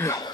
Yeah.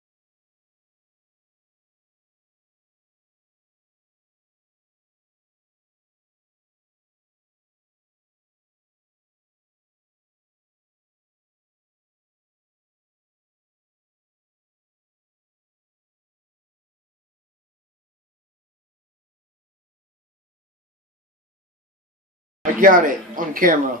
I got it on camera.